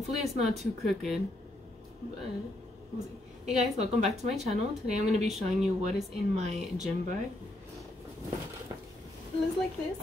Hopefully it's not too crooked, but we'll see. Hey guys, welcome back to my channel. Today I'm going to be showing you what is in my gym bag. It looks like this.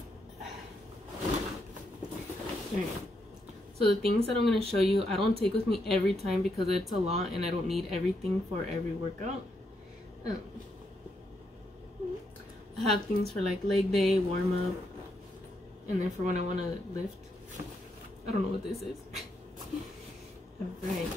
Alright. So the things that I'm going to show you, I don't take with me every time because it's a lot and I don't need everything for every workout. Um, I have things for like leg day, warm up, and then for when I want to lift. I don't know what this is. Alright.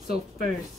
So first,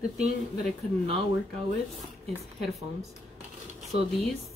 the thing that I could not work out with is headphones. So these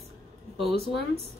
Bose ones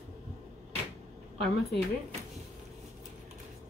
are my favorite.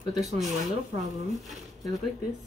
But there's only one little problem. They look like this.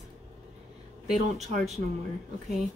They don't charge no more, okay?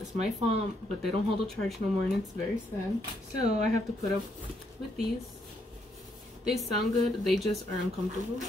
It's my fault, but they don't hold a charge no more and it's very sad. So I have to put up with these. They sound good, they just are uncomfortable.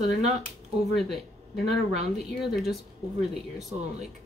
So they're not over the, they're not around the ear, they're just over the ear. So like,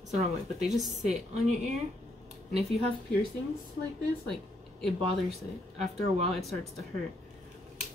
it's the wrong way, but they just sit on your ear. And if you have piercings like this, like it bothers it. After a while, it starts to hurt.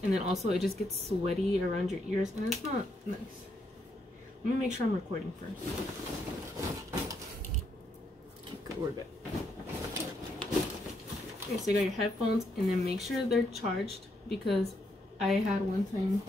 And then also it just gets sweaty around your ears and it's not nice. Let me make sure I'm recording first. Okay, we're good. Okay, so you got your headphones and then make sure they're charged because I had one time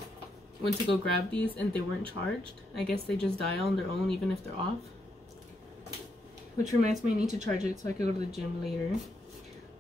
went to go grab these and they weren't charged. I guess they just die on their own even if they're off. Which reminds me I need to charge it so I can go to the gym later.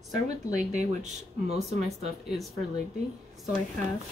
Start with leg day, which most of my stuff is for leg day. So I have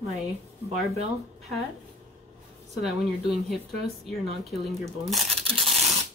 my barbell pad so that when you're doing hip thrusts, you're not killing your bones.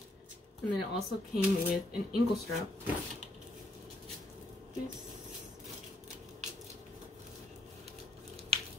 And then it also came with an ankle strap. This.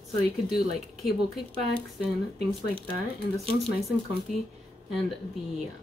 So you could do like cable kickbacks and things like that. And this one's nice and comfy. And the, um,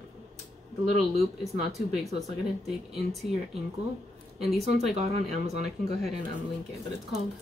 the little loop is not too big, so it's not going to dig into your ankle. And these ones I got on Amazon. I can go ahead and um, link it. But it's called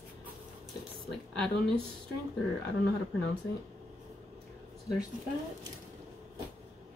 it's like Adonis strength or I don't know how to pronounce it. So there's that.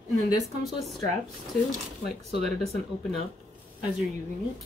And then this comes with straps too, like so that it doesn't open up as you're using it.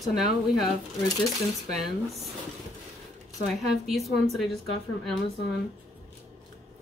So now we have resistance bands. So I have these ones that I just got from Amazon.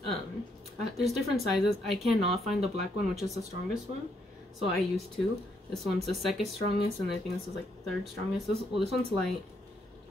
Um, uh, there's different sizes. I cannot find the black one, which is the strongest one. So I use two. This one's the second strongest, and I think this is like third strongest. This, well, this one's light,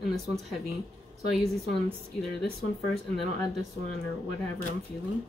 and this one's heavy. So I use these ones, either this one first and then I'll add this one or whatever I'm feeling.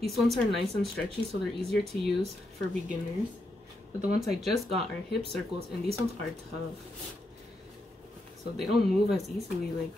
These ones are nice and stretchy so they're easier to use for beginners. But the ones I just got are hip circles and these ones are tough. So they don't move as easily like,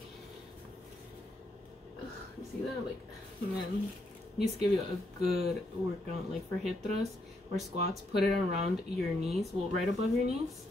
see that? Like, man, needs to give you a good workout. Like for hip thrusts or squats, put it around your knees, well right above your knees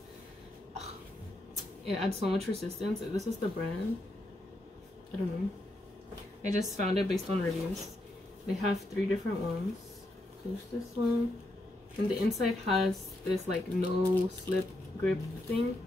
it adds so much resistance. This is the brand. I don't know. I just found it based on reviews. They have three different ones. There's this one. And the inside has this like no slip grip thing.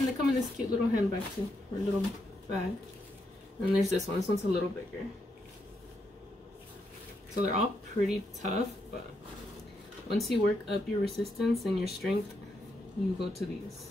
And they come in this cute little handbag too, or little bag. And there's this one. This one's a little bigger. So they're all pretty tough, but once you work up your resistance and your strength, you go to these.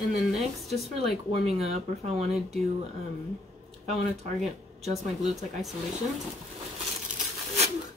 And then next, just for like warming up, or if I want to do, um, if I want to target just my glutes like isolation,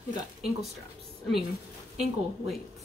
I got ankle straps. I mean, ankle weights.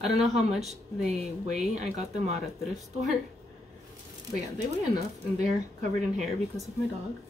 I don't know how much they weigh. I got them at a thrift store. But yeah, they weigh enough and they're covered in hair because of my dog.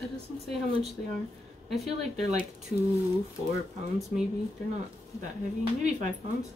It doesn't say how much they are. I feel like they're like two, four pounds maybe. They're not that heavy. Maybe five pounds.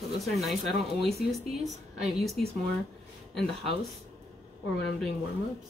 So those are nice. I don't always use these. I use these more in the house or when I'm doing warm-ups.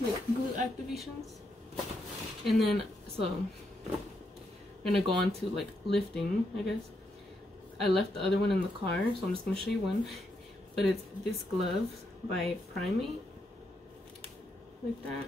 Like glute activations. And then, so, gonna go on to like lifting, I guess. I left the other one in the car, so I'm just gonna show you one. But it's this glove by PRIM8. Like that.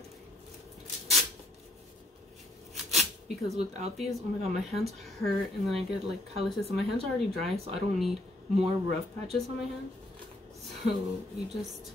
because without these oh my god my hands hurt and then i get like calluses and my hands are already dry so i don't need more rough patches on my hand so you just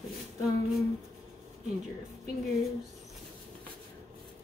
put your thumb and your fingers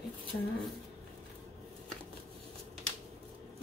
like that.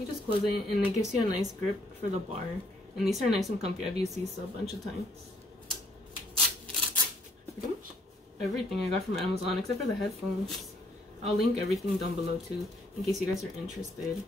You just close it and it gives you a nice grip for the bar. And these are nice and comfy. I've used these a bunch of times. Pretty much everything I got from Amazon except for the headphones. I'll link everything down below too in case you guys are interested.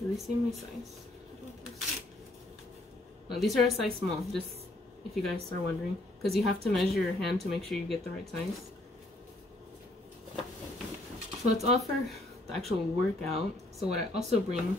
Do they see my size? These are a size small, just if you guys are wondering. Because you have to measure your hand to make sure you get the right size. So let's offer the actual workout. So what I also bring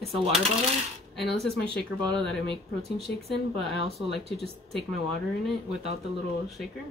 is a water bottle. I know this is my shaker bottle that I make protein shakes in, but I also like to just take my water in it without the little shaker.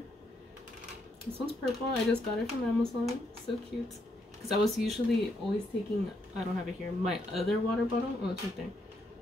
This one's purple. I just got it from Amazon. So cute. Because I was usually always taking, I don't have it here, my other water bottle. Oh, it's right there.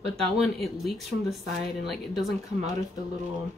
But that one, it leaks from the side and like it doesn't come out of the little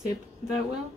tip that well.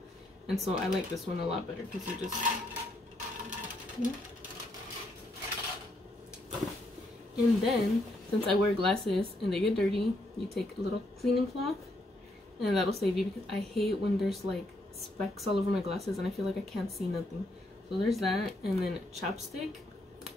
And so I like this one a lot better because you just. And then, since I wear glasses and they get dirty, you take a little cleaning cloth and that'll save you because I hate when there's like specks all over my glasses and I feel like I can't see nothing. So there's that and then chapstick.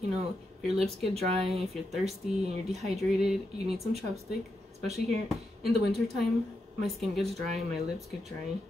You know, if your lips get dry, if you're thirsty and you're dehydrated, you need some chapstick. Especially here in the winter time, my skin gets dry my lips get dry.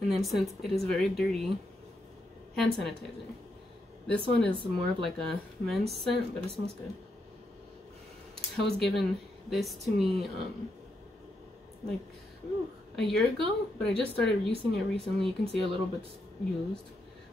And then since it is very dirty, hand sanitizer. This one is more of like a men's scent, but it smells good. I was given this to me um like ooh, a year ago but I just started using it recently. You can see a little bit used.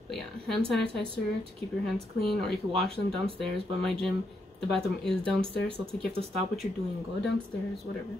But yeah hand sanitizer to keep your hands clean or you can wash them downstairs but my gym the bathroom is downstairs so it's like you have to stop what you're doing go downstairs whatever.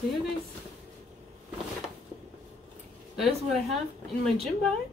So yeah guys. That is what I have in my gym bag.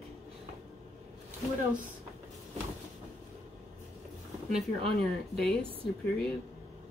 What else? And if you're on your days your period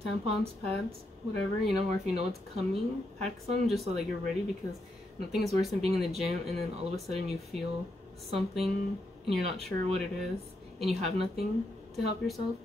tampons, pads, whatever, you know, or if you know it's coming, pack some just so that you're ready because nothing is worse than being in the gym and then all of a sudden you feel something and you're not sure what it is and you have nothing to help yourself.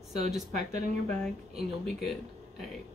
So just pack that in your bag and you'll be good. Alright.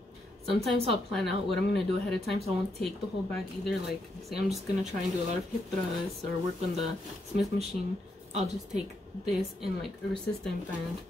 Sometimes I'll plan out what I'm going to do ahead of time so I won't take the whole bag either. Like, say I'm just going to try and do a lot of hip thrusts or work on the Smith machine. I'll just take this and like a resistant band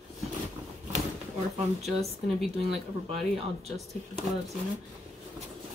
or if I'm just gonna be doing like upper body I'll just take the gloves you know?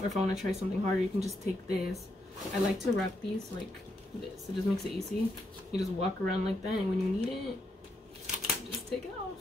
Or if I want to try something harder you can just take this. I like to wrap these like this. It just makes it easy. You just walk around like that and when you need it just take it off.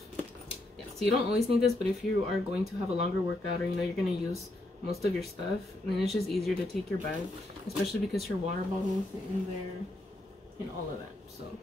Yeah so you don't always need this but if you are going to have a longer workout or you know you're gonna use most of your stuff then it's just easier to take your bag especially because your water bottles in there and all of that so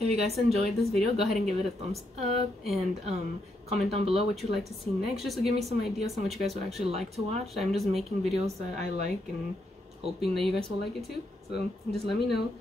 if you guys enjoyed this video, go ahead and give it a thumbs up and um, comment down below what you'd like to see next just to give me some ideas on what you guys would actually like to watch. I'm just making videos that I like and hoping that you guys will like it too. So just let me know.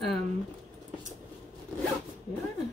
Um, yeah.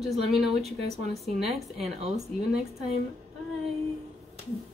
Just let me know what you guys want to see next and I'll see you next time. Bye.